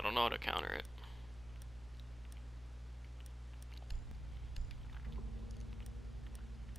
I don't know how to counter it.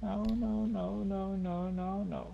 No, no, no, no, no, no, no.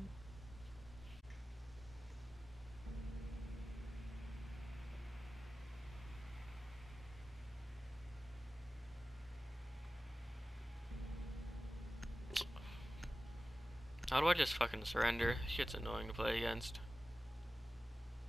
How do I just fucking surrender? Shit's annoying to play against.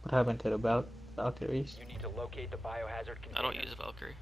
What happened to the Val Valkyries? You need to locate the biohazard container. I don't use a Valkyrie.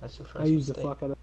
That's the first I use the fuck out of.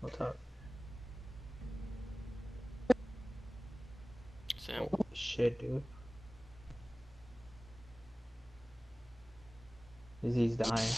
What's up? Sam. Oh, shit, dude. He's dying.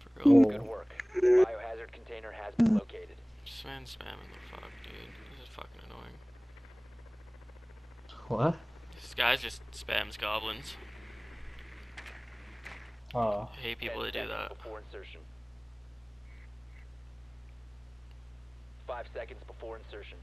For oh. real. Oh. Good work. The biohazard container has been located. This man's spamming the fuck, dude. This is fucking annoying. What? This guy just spams goblins. Oh. I hate people that do that. Before insertion. Five seconds before insertion.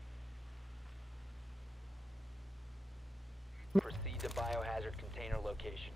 Proceed to biohazard container location.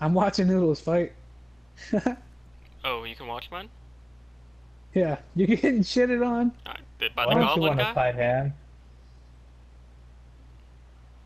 I'm watching Noodles fight. Oh, you can watch mine? Yeah, you're getting shitted on. Uh, did- by Why the don't you want to fight him?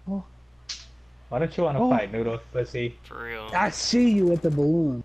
Oh. Why don't you want to Oh. fight Noodles, pussy? For real. I see you with the balloon.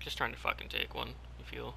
Just trying to fucking take one, you feel?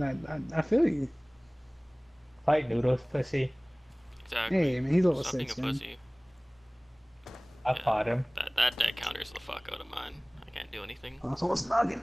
I, I, I feel you. Fight Noodles, pussy. Exactly. Hey, man, he's level Stop being six, a man. pussy. I Yeah. fought him. That, that dead counters the fuck out of mine. I can't do anything. Oh, someone's knocking.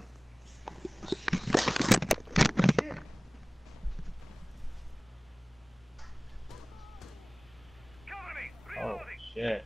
Oh, shit.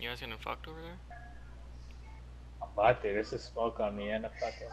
You guys getting fucked over there? I'm about to. There's a smoke on me and a fucking.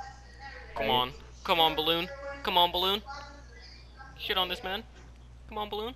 Come on. Come on, balloon. Come on, balloon. Shit on this man. Come on, balloon.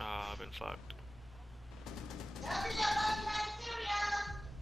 Ah, I've been fucked.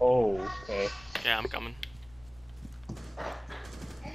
Oh, okay. Yeah, I'm coming.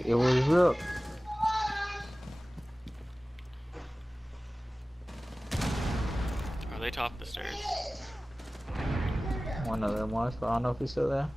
It was up. Are they top of the stairs? One of them was, but I don't know if he's still there.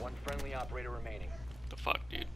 One friendly operator remaining. The fuck, dude?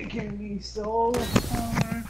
It can be so hard.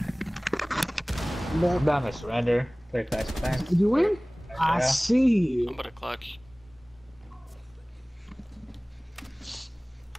I'm gonna surrender. Play Clash of Did you win? I see I'm about to clutch.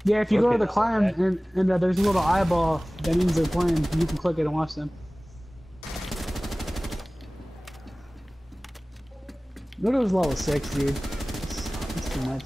Yeah, if you go to the that's climb okay. and, and uh, there's a little eyeball, that means they're playing. You can click it and watch them. Noodles level 6, dude. It's, it's too much.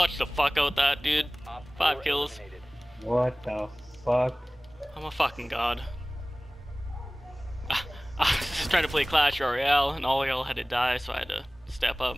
Clutched the fuck out that dude. Five kills. What the fuck? I'm a fucking god. I was just trying to play Clash Royale, and all y'all had to die, so I had to step up.